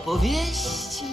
opowieści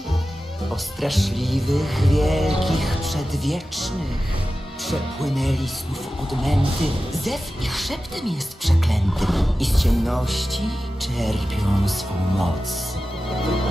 o straszliwych, wielkich, przedwiecznych. Przepłynęli znów odmęty, zew ich szeptem jest przeklętym i z ciemności czerpią swą moc.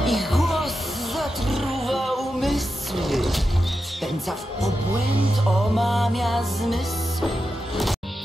Ich głos zatruwa umysły, wpędza w obłęd, omamia zmysły.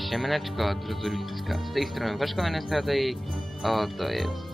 Siemaneczko, drodzy ludziska, z tej strony wasz kolejny strategik. O, to jest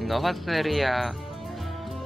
nowa seria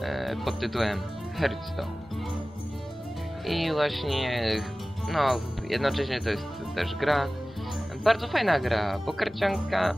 e, pod tytułem Hearthstone. I właśnie, no, jednocześnie to jest też gra, bardzo fajna gra, pokarcianka.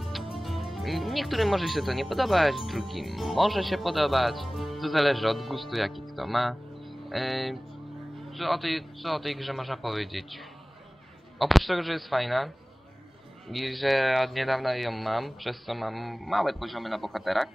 Niektórym może się to nie podobać, drugim może się podobać, to zależy od gustu jaki kto ma. E, co o tej, co o tej grze można powiedzieć? Oprócz tego, że jest fajna i że od niedawna ją mam, przez co mam małe poziomy na bohaterach,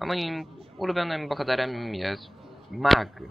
a moim ulubionym bohaterem jest Mag,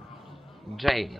Jaina,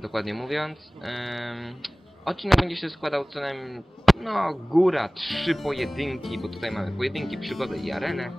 dokładnie mówiąc. Ym, odcinek będzie się składał co najmniej, no, góra, trzy pojedynki, bo tutaj mamy pojedynki, przygodę i arenę.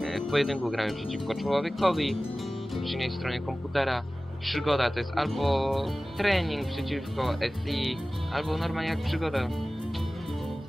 Yy, W pojedynku gramy przeciwko człowiekowi, po przeciwnej stronie komputera, przygoda to jest albo trening przeciwko SI, albo normalnie jak przygoda.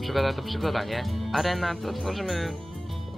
Przygoda to przygoda, nie? Arena to tworzymy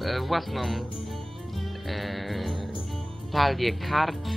e, własną talię kart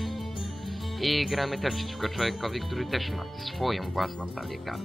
i gramy też przeciwko człowiekowi, który też ma swoją własną talię kart.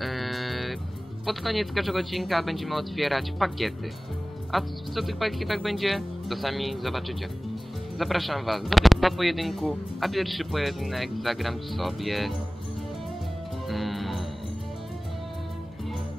E, pod koniec każdego odcinka będziemy otwierać pakiety. A w co tych pakietach będzie, to sami zobaczycie. Zapraszam was do, do pojedynku, a pierwszy pojedynek zagram sobie mm,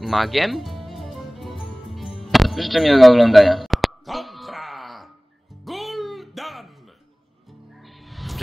magiem. Życzę miłego oglądania.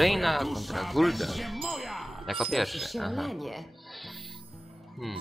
Jaina kontra moja! Jako pierwszy. Aha. Hmm.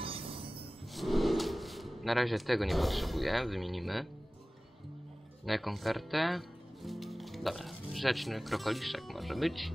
Na razie tego nie potrzebuję, wymienimy. Na jaką kartę? Dobra, rzeczny krokoliszek może być.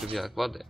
Żywiołek wody.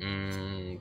Mm.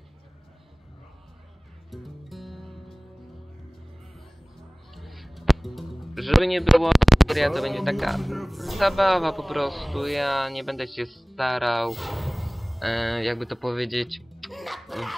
Żeby nie było, seria to będzie taka zabawa po prostu. Ja nie będę się starał, e, jakby to powiedzieć,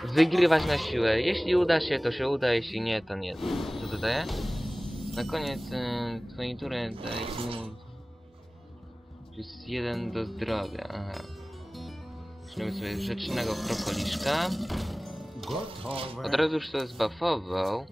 wygrywać na siłę. Jeśli uda się, to się uda, jeśli nie, to nie. Co to daje? Na koniec e, twojej tury daj numer. Plus jeden do zdrowia. Aha. Weźmiemy sobie rzecznego krokoliszka. Od razu już sobie zbuffował.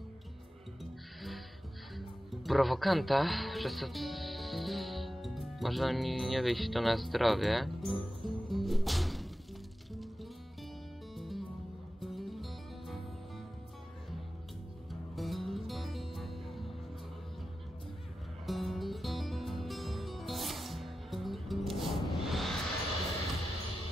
Prowokanta, przez co... Może mi nie wyjść to na zdrowie.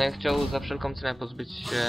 Będę chciał za wszelką cenę pozbyć się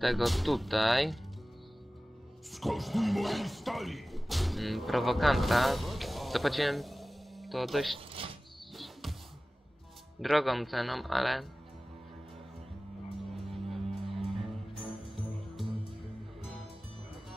tego tutaj. Skosztuj mojej stali! mm, prowokanta. Zapłaciłem to dość drogą ceną, ale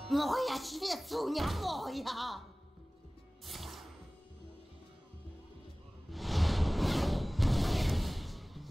Moja świecunia moja!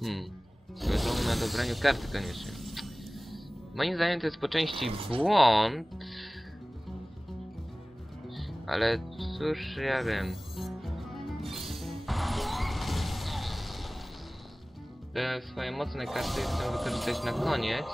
hmm, zależało na dobraniu karty koniecznie. Moim zdaniem to jest po części błąd, ale cóż ja wiem. Te swoje mocne karty chcę wykorzystać na koniec.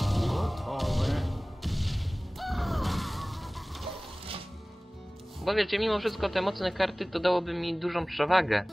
Bo wiecie, mimo wszystko te mocne karty to dałoby mi dużą przewagę.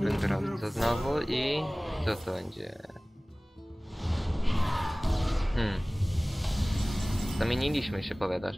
Wędrowca znowu i... co to będzie? Hmm. Zamieniliśmy się, powiadasz.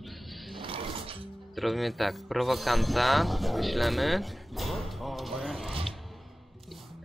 Zrobimy tak, prowokanta wyślemy.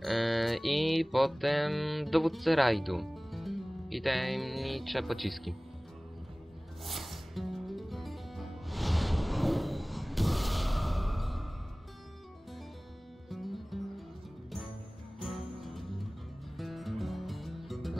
Yy, I potem dowódcę rajdu. I tajemnicze pociski.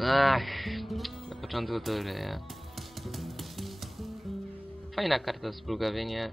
Ach, na początku to ryja. Fajna karta splugawienie.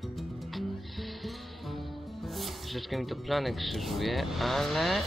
Troszeczkę mi to plany krzyżuje, ale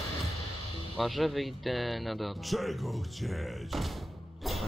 może wyjdę na dobrze. Czego chcieć?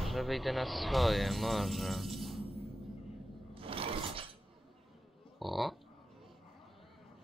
Może wyjdę na swoje, może. O!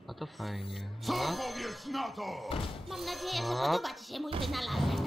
A to fajnie. Co No. powiesz na to? Mam nadzieję, że O. podoba ci się mój wynalazek.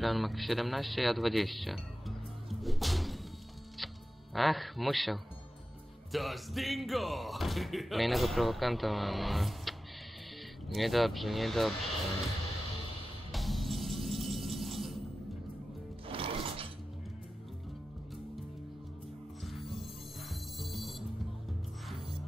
Ile on ma? 17, ja 20. Ach, musiał. To Stingo! Kolejnego prowokanta mam. no. Niedobrze, niedobrze.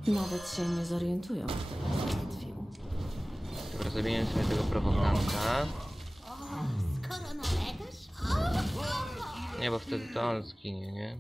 Nawet się nie zorientują, kto ją załatwił. Dobra, zabiję sobie tego prowokanta. Nie, bo wtedy to on zginie, nie?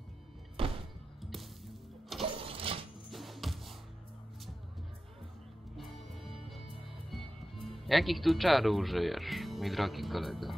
Jakich tu czarów użyjesz, mój drogi kolego?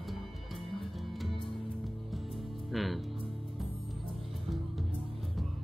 Hmm.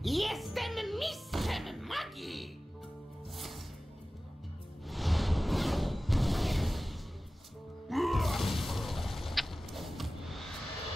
Jestem mistrzem magii!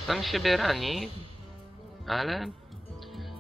Sam siebie rani, ale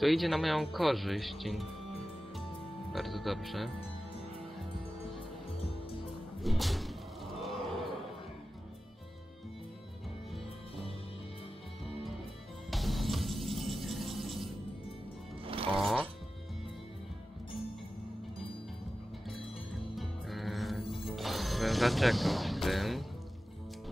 to idzie na moją korzyść. Bardzo dobrze.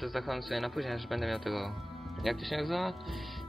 Kartę zachowam sobie na później, aż będę miał tego... Jak to się nazywa?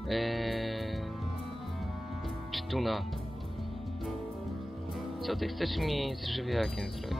Eee... Cztuna. Co ty chcesz mi z żywiołakiem zrobić?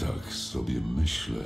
Tak sobie myślę.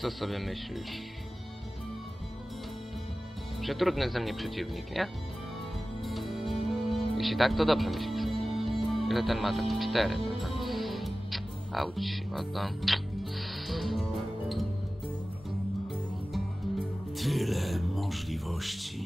Co sobie myślisz? Że trudny ze mnie przeciwnik, nie? Jeśli tak, to dobrze myślisz. Ile ten ma? Tak cztery. Aha. Auć, no to... Tyle możliwości.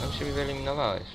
Tam się mi wyeliminowałeś.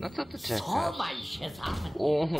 No co ty czekasz? Chowaj się za mną! Uhu.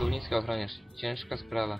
Górnicki ochroniarz. Ciężka sprawa.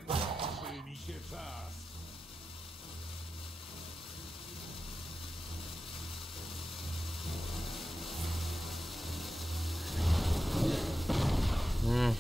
Mm.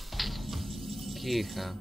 Kicha.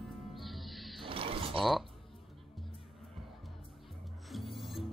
O!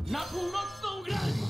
Na północną granicę!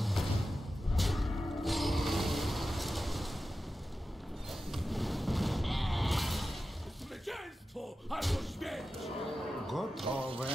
Zwycięstwo albo śmierć! Gotowe.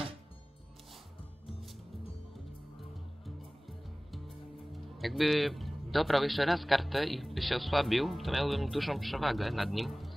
Jakby dobrał jeszcze raz kartę i by się osłabił, to miałbym dużą przewagę nad nim.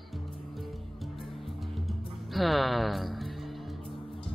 Hmm.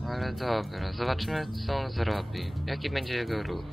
Ale dobra, zobaczymy co on zrobi. Jaki będzie jego ruch.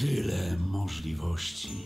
Tyle możliwości.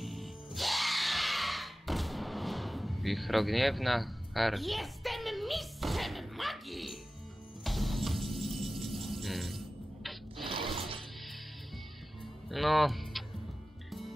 Wichrogniewna harf. Jestem mistrzem magii! Hmm. No.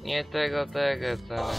Nie tego, tego, co.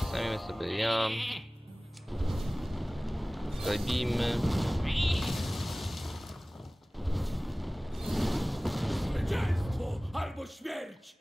Zostawimy sobie ją. Zabijmy. Zwycięstwo albo śmierć!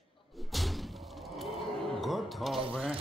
Gotowe.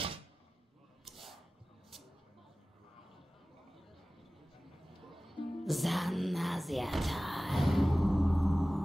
Zanna zjada.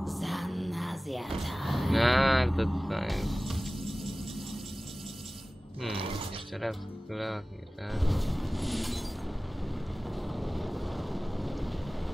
Zanna zjada. A, to co jest? Hmm, jeszcze raz glorie, tak?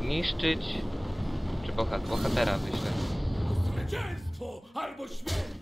Niszczyć... Czy bohat bohatera wyślę? Zwycięstwo albo śmierć!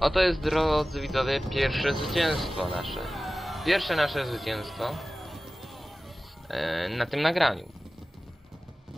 Oto jest, drodzy widzowie, pierwsze zwycięstwo nasze. Pierwsze nasze zwycięstwo e, na tym nagraniu.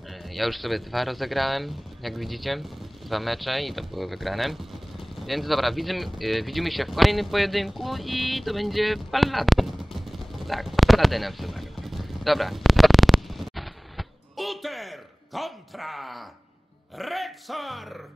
E, ja już sobie dwa rozegrałem, jak widzicie. Dwa mecze i to były wygrane. Więc dobra, widzimy, e, widzimy się w kolejnym pojedynku i to będzie Paladin. Tak, Paladynem sobie zagram. Dobra, Uter kontra Rexar!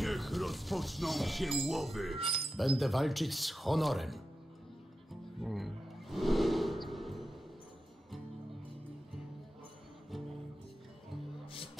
Niech rozpoczną się łowy. Będę walczyć z honorem.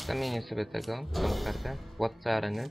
Zamienię sobie tego, tą kartę. Władca areny.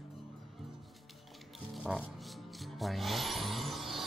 O, fajnie. fajnie.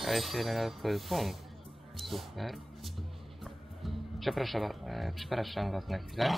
A jeszcze jeden dodatkowy punkt. Super. Przepraszam, e, przepraszam was na chwilę.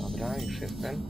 Dobra, już jestem.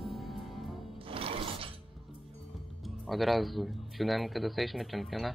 Od razu siódemkę dostaliśmy czempiona.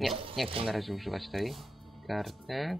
Nie, nie chcę na razie używać tej karty.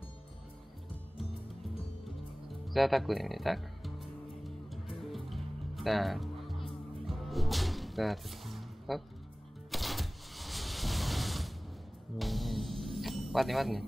Zaatakuje mnie, tak? Tak. Zaatakuje. Hop. Mhm. Ładnie, ładnie.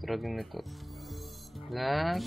Zrobimy to tak.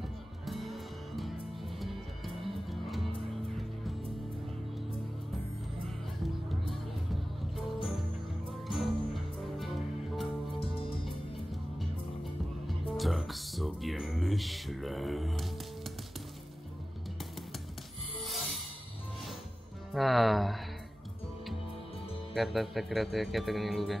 Garda sekrety, jak ja tego nie lubię.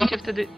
I się wtedy...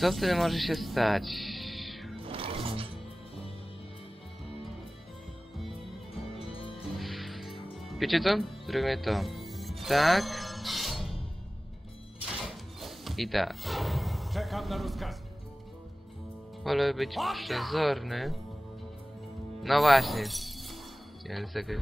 Co wtedy może się stać? Wiecie co? Zrobimy to. Tak. I tak. Czekam na rozkazy. Wolę być przezorny. No właśnie. Chciałem sobie...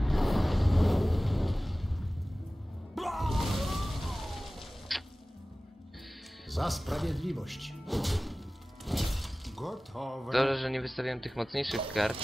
Za sprawiedliwość. Gotowe. Dobrze, że nie wystawiłem tych mocniejszych kart.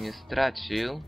Nie stracił.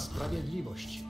Sprawiedliwość.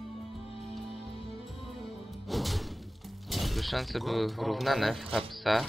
Żeby szanse były wyrównane w hapsach.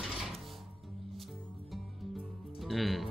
Hmm.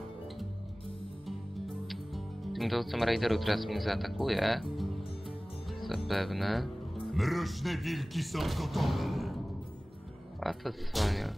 Tym dowódcą raideru teraz mnie zaatakuje. Zapewne. Mroczne wilki są gotowe. A to słonia.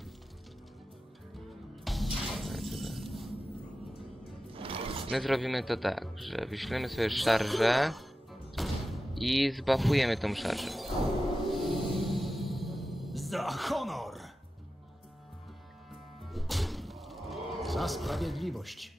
My zrobimy to tak, że wyślemy sobie szarżę i zbafujemy tą szarżę. Za honor! Za sprawiedliwość.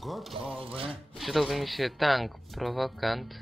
Gotowe. Przydałby mi się tank, prowokant.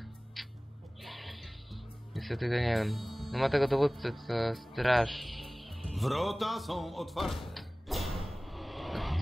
Niestety go nie wiem. No ma tego dowódcę, co straż. Wrota są otwarte.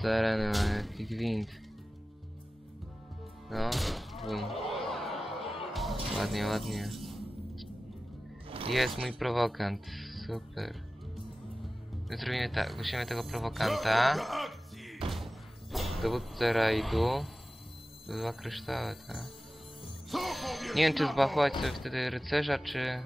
Z areny ma jaki gwint. No, bum. Ładnie, ładnie. Jest mój prowokant. Super. My zrobimy tak, weźmiemy tego prowokanta. Dowódcę rajdu. Dwa kryształy, tak. Nie wiem czy zbafować sobie wtedy rycerza, czy...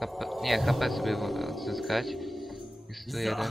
HP... Nie, HP sobie odzyskać. Jest tu jeden.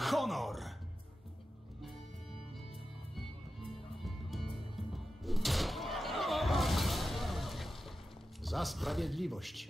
Za sprawiedliwość.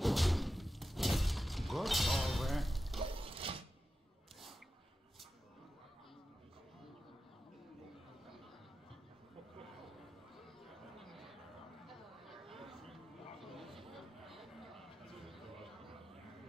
Gotowe.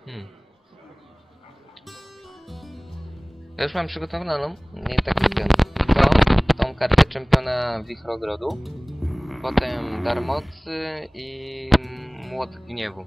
Hmm. Ja już mam przygotowaną, nie taktykę. To, tą kartę czempiona Wichrogrodu, potem Dar Mocy i Młot Gniewu.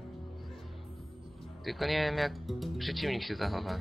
Tylko nie wiem jak przeciwnik się zachowa.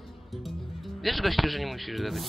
Wiesz gościu, że nie musisz zabić.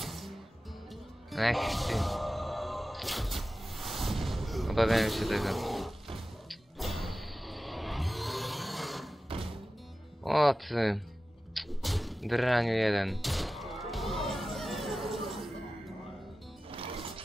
Ech ty. Obawiałem się tego. O ty. Draniu jeden.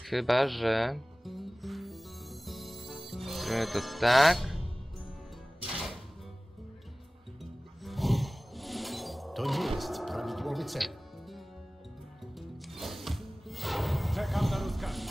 Chyba, że... Zrobimy to tak. To nie jest prawidłowy cel. Czekam na rozkazy.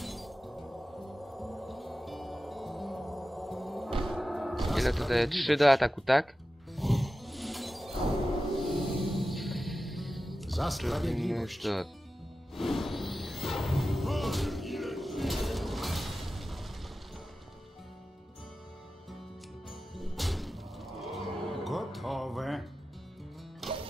Za Ile to daje? sprawiedliwość. 3 do ataku, tak? Za sprawiedliwość. to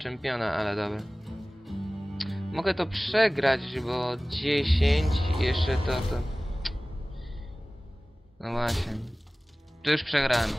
czempiona, ale dobra. Mogę to przegrać, bo 10 jeszcze to to. No właśnie. Tu już przegrałem.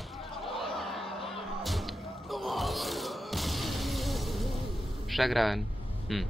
Przegrałem. Hmm.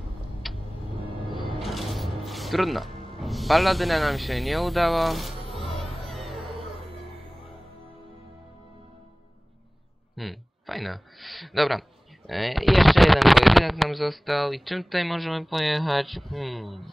Trudno. Palladyna nam się nie udało. Hmm, fajna. Dobra. E, I jeszcze jeden pojedynek nam został. I czym tutaj możemy pojechać? Hmm.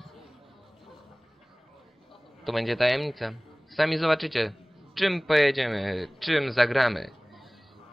To będzie tajemnica. Sami zobaczycie, czym pojedziemy, czym zagramy.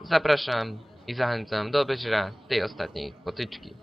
Zapraszam i zachęcam do obejrzenia tej ostatniej potyczki.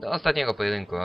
Do ostatniego pojedynku.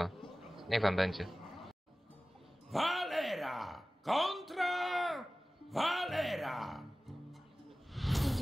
Niech wam będzie. Valera! Kontra! Valera!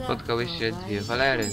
Spotkały się dwie Walery.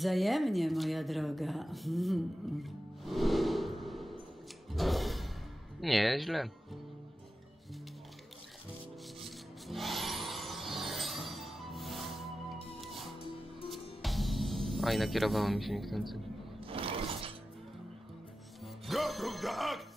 Wzajemnie, moja droga. Nie, źle. Oj, nakierowało mi się niechcący. Gotów do akcji!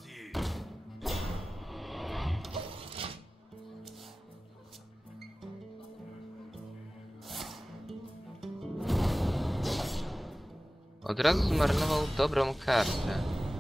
Od razu zmarnował dobrą kartę.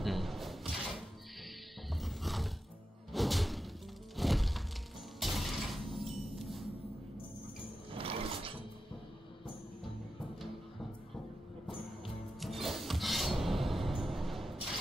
Hmm.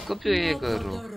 Skopiuję jego ruch.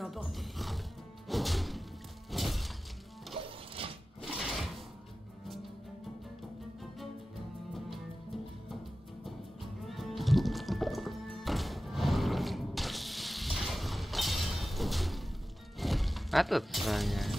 A to co nie?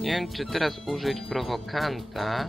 Nie wiem, czy teraz użyć prowokanta,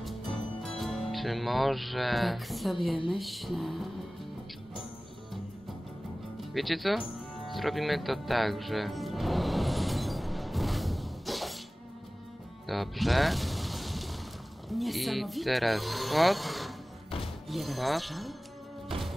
czy może... Tak sobie myślę. Wiecie co? Zrobimy to tak, że... Dobrze. I teraz strzał.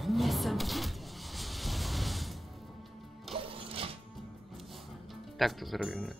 Niesamowite. Tak to zrobimy.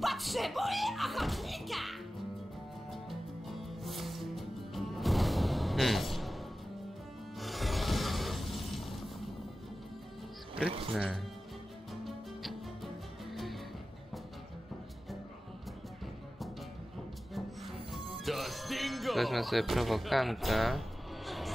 Potrzebuję ochotnika! Sobie prowokanta.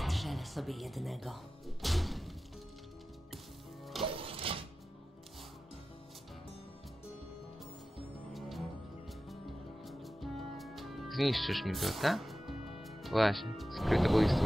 Strzelby sobie jednego. Zniszczysz mi go, tak? Właśnie, skrytobójstwo.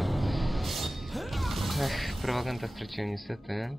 Ech, prowokanta straciłem niestety.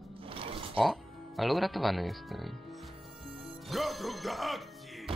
O, ale uratowany jestem. Gotów do akcji!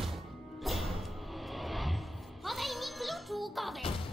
Podaj mi klucz łukowy!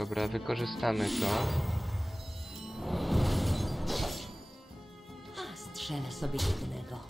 Dobra, wykorzystamy to. A strzelę sobie jednego.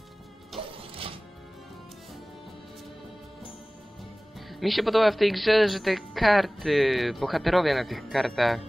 Mi się podoba w tej grze, że te karty, bohaterowie na tych kartach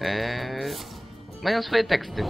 e, mają swoje teksty.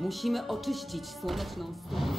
Musimy oczyścić słoneczną stronę.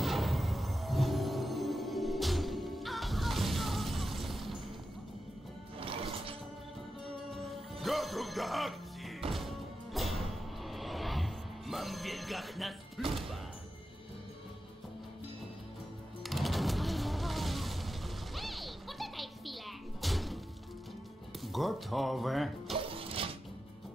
Gotowe.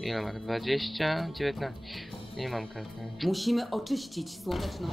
Ile ma? 20? 19? Nie mam karty. Musimy oczyścić słoneczną.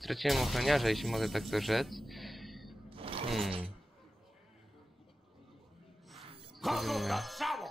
Straciłem ochroniarza, jeśli mogę tak to rzec.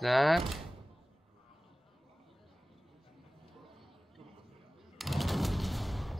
Tak.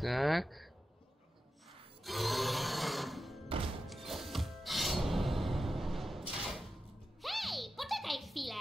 Tak. Hej, poczekaj chwilę!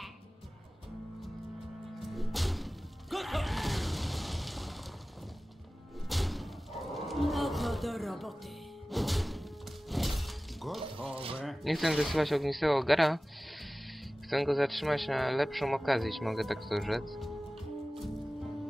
No to do roboty. Gotowe. Nie chcę wysyłać ognistego gara. Chcę go zatrzymać na lepszą okazję, jeśli mogę tak to rzec.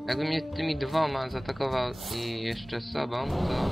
Jakby mnie tymi dwoma zaatakował i jeszcze sobą, to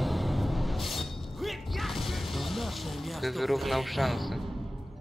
by wyrównał szanse.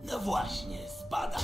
No właśnie, spada.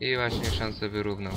I właśnie szanse wyrównał.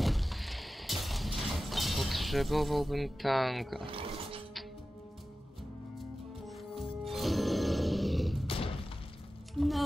Potrzebowałbym tanka.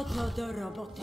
No to do roboty.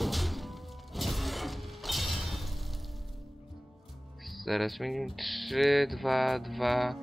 Zaraz minimum 3, 2, 2.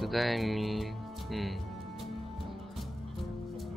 Dodaje mi. Hmm.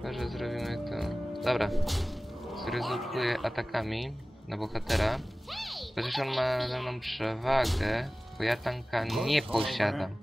Może zrobimy to. Dobra. Zryzykuję atakami na bohatera. Chociaż on ma ze mną przewagę, bo ja tanka nie posiadam.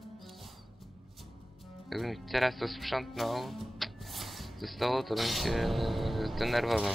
Jakbym teraz to sprzątnął ze stołu, to bym się zdenerwował.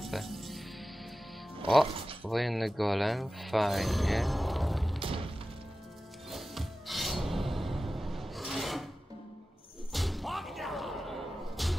HP. O! Wojenny golem, fajnie.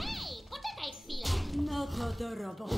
Hej, poczekaj chwilę! No to do roboty.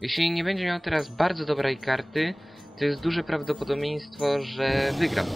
Jeśli nie będzie miał teraz bardzo dobrej karty, to jest duże prawdopodobieństwo, że wygram.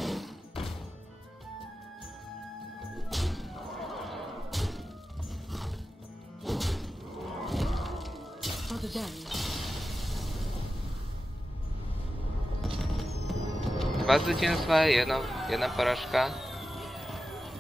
Zwycięstwa, jedno, jedna porażka.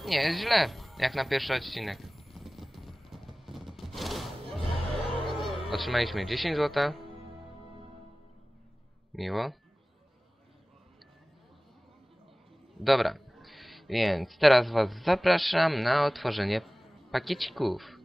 Nie jest źle, jak na pierwszy odcinek. Otrzymaliśmy 10 złota. Miło. Dobra, więc teraz was zapraszam na otworzenie pakiecików.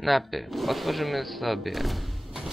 Najpierw otworzymy sobie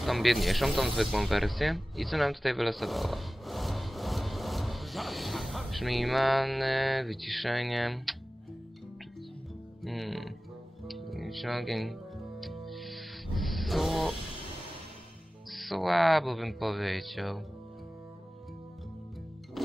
tą biedniejszą, tą zwykłą wersję. I co nam tutaj wylosowało? Brzmi many, wyciszenie. Hmm. Ogień. Sło... Słabo bym powiedział.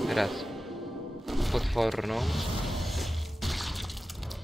teraz potworną.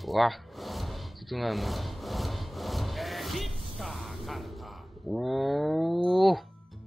Ła! Co tu mamy? Uuuu,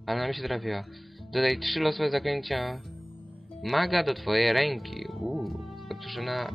ale nam się trafiła. Dodaj trzy losowe zaklęcia maga do twojej ręki. Uuu, odczyna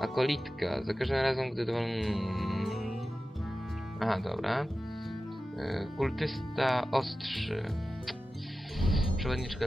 akolitka. Za każdym razem, gdy to... Mm. Aha, dobra. E, Kultysta ostrzy. Przewodniczka...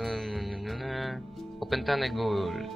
Opętany gul. Mm,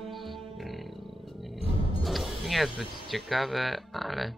Niezbyt ciekawe, ale...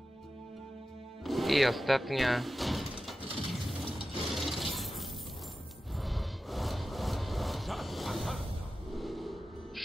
I ostatnia...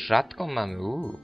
Rzadką mamy, uuu.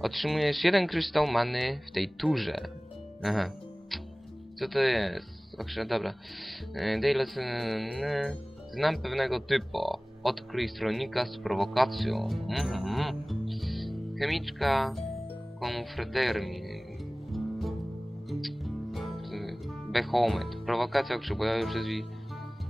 Otrzymujesz jeden kryształ many w tej turze. Aha. Co to jest? Okrze, dobra. E, Daj lesson... e, Znam pewnego typu. Odkryj stronnika z prowokacją. Mhm. Chemiczka... Konfratermi. Behomet. Prowokacja okrzybojowa przez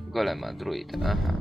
golema, druid. Aha.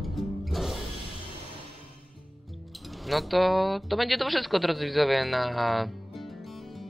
No to, to będzie to wszystko, drodzy widzowie, na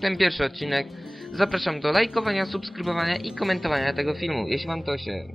ten pierwszy odcinek. Zapraszam do lajkowania, subskrybowania i komentowania tego filmu. Jeśli wam to się...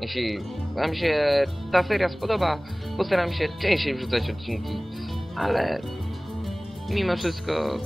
Jeśli wam się ta seria spodoba, postaram się częściej wrzucać odcinki. Ale mimo wszystko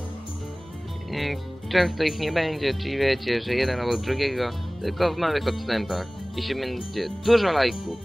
mm, często ich nie będzie, czyli wiecie, że jeden obok drugiego, tylko w małych odstępach. Jeśli będzie dużo lajków,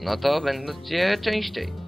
no to będziecie częściej.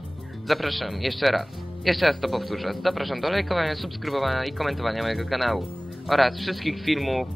Zapraszam jeszcze raz. Jeszcze raz to powtórzę. Zapraszam do lajkowania, subskrybowania i komentowania mojego kanału oraz wszystkich filmów,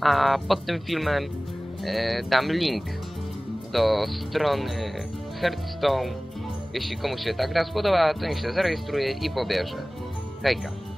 a pod tym filmem e, dam link do strony Hearthstone. Jeśli komuś się ta gra spodoba, to niech się zarejestruje i pobierze. Hejka.